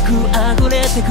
てく溢れてく。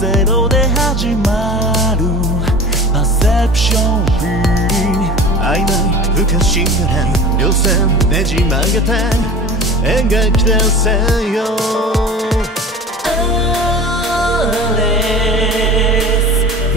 ゼロで始まる。パセプションフィーリング曖昧不可侵がら両線ねじ曲げて。描き出せよ。あれ追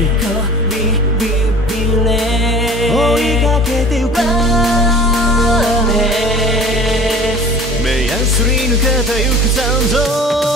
いかけてゆく。目やすり抜けてゆく。残像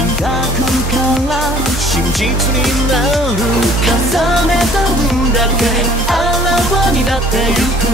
輪郭から真実になる重ねたんだけあらわになってゆく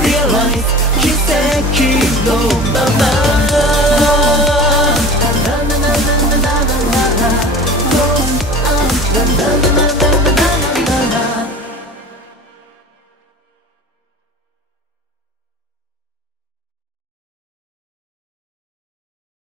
Realize 奇跡のまま